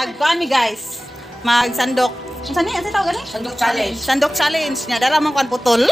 mag kuan mi guys. Mag sandok. Unsa ni? Ano tawag? Sandok challenge. Sandok challenge. Nya dara man kuan putol.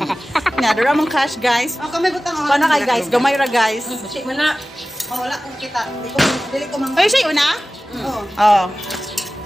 Nya dara man cash guys. Oh, kami butang. Kuan na kay guys, gamay ra guys. Kasi mo na. Oh, wala kong kita. Di ko, dili ko mang... Oy, siya una? Oo. Oh.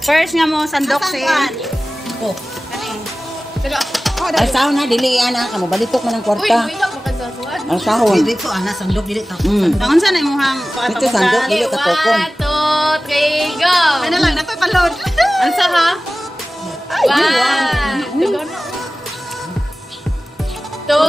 First nga mo sandok kuan? Oh. Pero Oh, Ay, dali. sahon na, dili yan ha. Kamu balitok mo ng kwarta. Ang sahon. Dito, ana, sandok, dili ta. Mm. Dangon sa na imong kuan Ito sandok, dili ka tokon. One, two, three, go! Ano lang napoy palod. Ansa ha? One, two,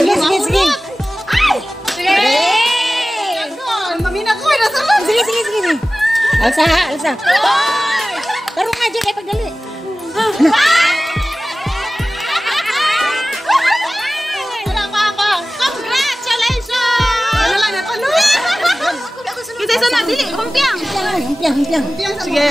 Sige, sige, sige. three, Mamina ko na sa Sige, sige, sige. Alsa ha, alsa. Dili, humpiang. Humpiang, humpiang. Sige.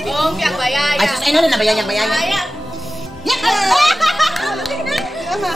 Piyak bayaya. Ay, sus, ay, ano na, bayan, bayan.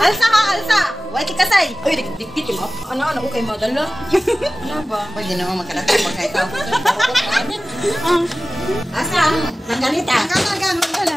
Alsa ka, alsa. Wai kikasay. Uy, dikit mo. Ano, ano, okay mo, dala. Ano ba? Pwede naman magkalatang pag kahit ako. Asa, magkalita. Kanagan, wala.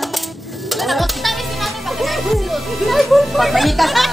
Pagmanita ka.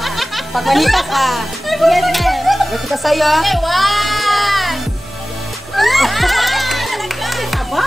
Pagmanita ka. Sige, sige. May kita sa'yo. ah. Okay, one. Aba?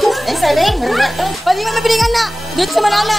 Two, Eh, saling. Marula to. Pwede mo mabilingan na. Dito sa manana.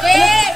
three.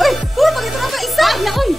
Uy, uy, pagito ka pa isa. Na, uy.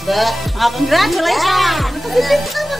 Ba? Ah, congratulations. Congratulations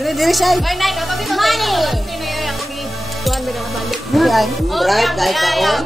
ko na. Dili, dili siya. Oy, Nay, kapag ito Money! Sino yun ako gi? Tuwan ba na kabalik? Ay, bright, dahil ka on.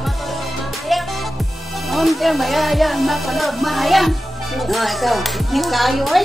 Om te bayaya mapalod mahayang. Ah, ikaw. Yung kayo, ay.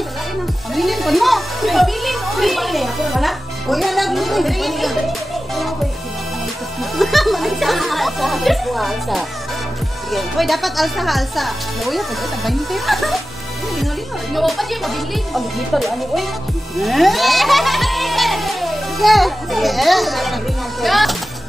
Pabilin ko mo. Pabilin, oy! Wala. O, yan lang. Alsa. Sige. Uy, dapat alsa ha, alsa. Uy, ako sa 20. Ngawa pa siya, pabilin. Ang dito, ano, uy. Sige.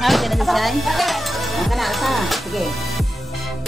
Ah, alsa.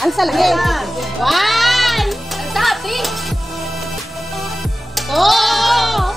Alsa lagi. One. Sabi! Two.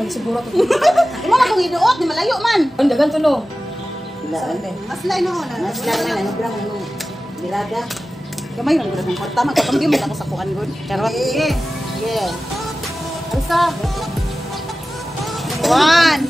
Mo, siguro to. Imo man kung iduot ni malayo man. Ang dagan to no. Ilaan eh. Mas lain no na. Mas lang na, ano brang ano. Mirada. Gamay lang gud ang kwarta man katong mo ako sa kuan gud. Karot. Sige. Yeah. Alsa. One.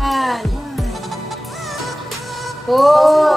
One. Two.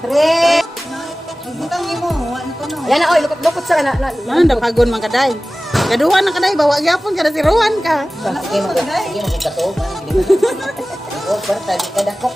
Three. Mo, ano to no. Yan na, oy, lukot-lukot sa na. na. Man dapagon man kaday. Gaduhan na kaday bawa gyapon kada si Rowan ka. Sige mo, sige mo kato. Oh, parta di ka dakok.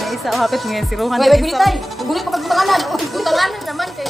May isa hapit nga si Rowan. Wait, wait, bilitay. Gulit pa pagbutanganan. Oh, Butanganan naman kay...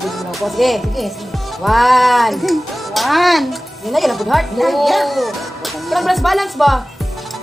Sige, sige na. Sige. One. One. Yan na, yan ang good heart. Yan, yan. Kailang balance balance ba?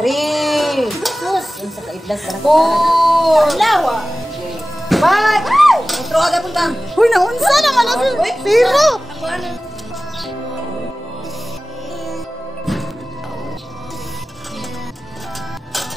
Three. Yung sa kaidlas ka na. Four. Lawa. Five. Ay! Otro agad punta. Uy, naunsa naman na si Zero.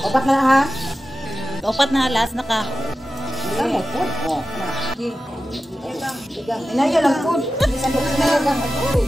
Opat na ha? Opat na last na ka. Ay, ako. Oh. Sige. Inaya lang po. Sige, sandok sa inaya lang. Ay.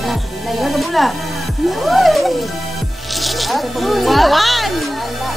Ano, sige, inaya. Ano bula? One.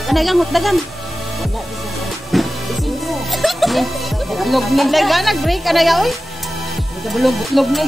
Ano lang hutdagan. Butlog ni. Lega nag-break ka na ya oy. Ka bulog, butlog ni.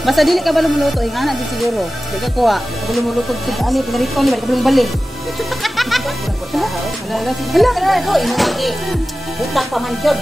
Basta dili ka ba lumuluto, eh, nga na di siguro. Di ka kuha. Bulong mulutog sa ani, pinarito ni, ka bulong balik. Hala, hala, ito, inuwi. Butang pa man dyan.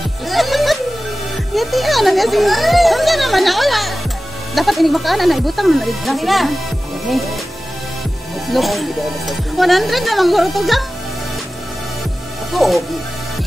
Yati ah, nang yati. Ano naman na wala. Dapat inig makaana na ibutang na na. Laki na. Ni. Butlog. 100 na lang guro to gang. to.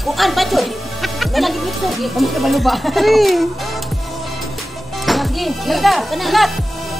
Kuan pa to. Nalagi mixo. Kamu ka baluba. Three. Lagi. Laga. Kanak.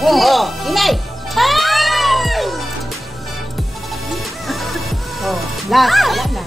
Oo. Inay. Ay! Oh, last. Wala na.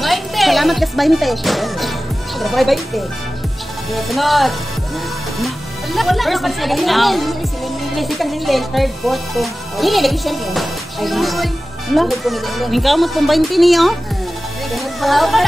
Bainte! Salamat kas 20. Trabay ba? Okay, sunod. Wala First, ka sila ganyan. Hindi, second nila. Third, fourth, to. Hindi, lagi siya niyo. Ay, Ala. Tulog ko nila. Ning kamot pong 20 niyo. Wala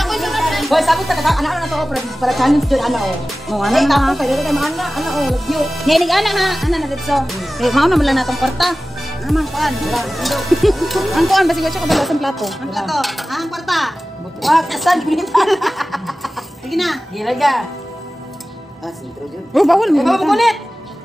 ko yung natin. Boy, sabi ta ano ano na to para para challenge jud ana oh. Oh, ano na. tapos rin ana ana oh, love you. Ngayon ana na, ana na dito. Eh, mao na natong kwarta. Naman kuan. Ang kuan ba siguro siya kabalo sa plato. Ang plato. Ah, ang kwarta. Wag kasan gini. Sige na. Gilaga. Ah, sintro jud. Oh, bawal mo. Ay, mabukulit.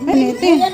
Ganito. Ina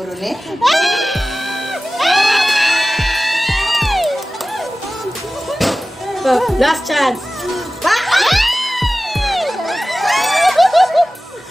Le. Last chance.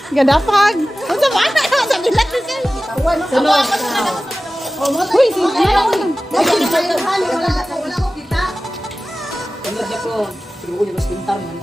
Gadapag. Unsa ba na? Sa bilat ni siya. Sunod. Uy, si ano? Wala wala ko kita. Sunod ako. Siguro ko mas pintar man.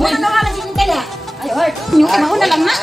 Wala na nga din kaya. Ay, heart. Yung mauna lang na.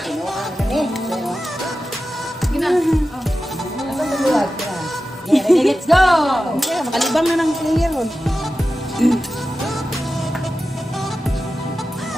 Gina. Yeah, ready, let's go. Kaya makalibang na ng player.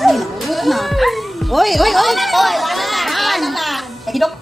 Ay, nakulot na. Oy, oy, oy. Kagidok.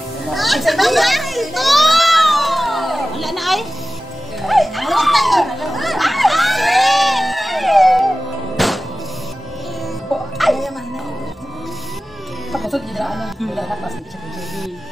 Wala na ay. Di dara ano. Wala na pas hindi siya pwede.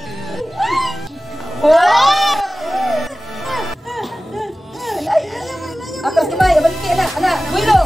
Atas kamay, abalik kayo na, ana, Wilo!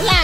Wala.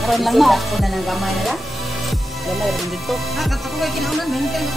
Karon lang mo. Ako na gamay na lang. Gamay rin dito. Ah, ako kay kinaunan, meron kayo.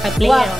Kay player.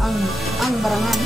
Ang, ang barangan.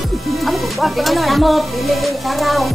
Ano ko ba? Ano? Amo, pili, saraw.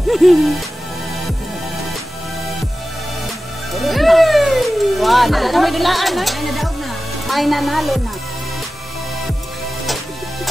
Wala. Wala na may dulaan ay. Ay, nadaog na. May nanalo na.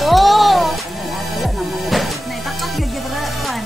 Oh! Wala naman. Naitakot yun yung kan.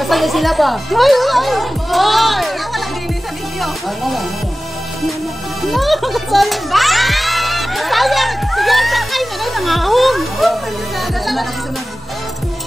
Kasali sila ba? Ay, ay! Ay! Wala din sa video. Ay, nga lang, nga lang. No, kasali. Sayang! Sige, ang sakay na rin nangahong.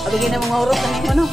Pagiging na mga urot na Ano?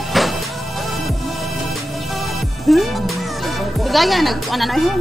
Hmm? Gaya, nag... Ano na yun?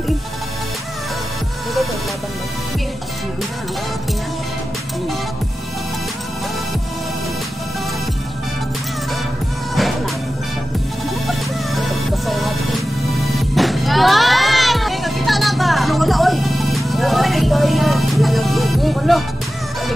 Ay, nakita na ba? Ano wala, oy?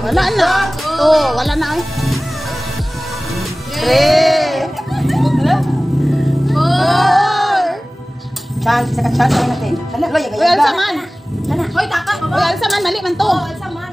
Wala na. Oh, wala na ay. Three. Chance, saka chance ako natin. Hala, loy, Uy, alsa man. Hoy, taka ka alsa man. Mali man to. Alsa man.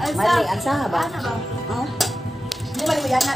Alsa. Mali, ba? Ano ba? Hindi mali mo yan na.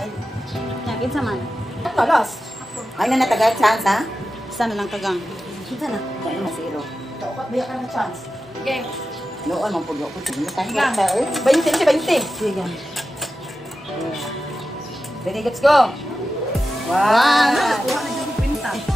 Yakin sa man. Talas. Ay na natagal chance, ha? Isa na lang kagang. Kita na. Kaya na zero. Dapat biya ka ng chance. Game. Noon, mang pulo ko. Sige, tayo. 20, kasi 20. Sige. Ready, let's go. Wow.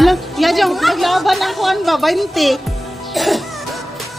Alam, ya jong paglaban ang kuan ba 20.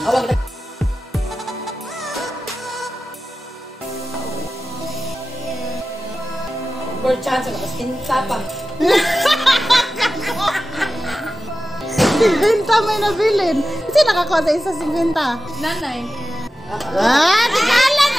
Awag Por chance ako kinsa pa. Sigbenta may nabilin. Kasi nakakuha sa isa sigbenta. Nanay. Ah, tikalan!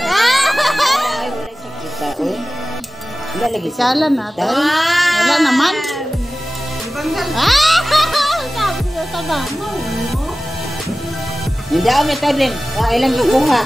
Ah! Tikalan natin. Wala naman. Ah! Hindi ako may tablet. Kailan kukuha.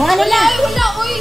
Ano lang? Ay, wala, uy.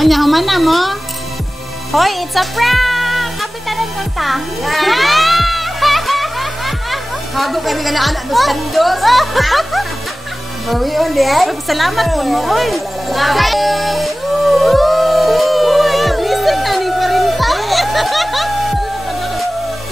Anya, humana mo? Hoy, it's a prank! Kapitanan kang ta. Hago kami ka na anak ng sandos. Oh, yun, di ay. Salamat po mo, oy. Ka-blessing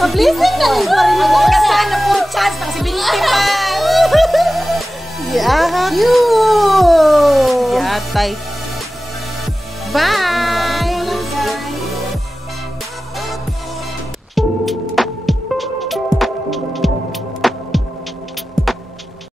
Ka-blessing na ni Parinta. Kasahan na for chance. Kasi biniti pa. Yeah. Cute. Yatay. Bye.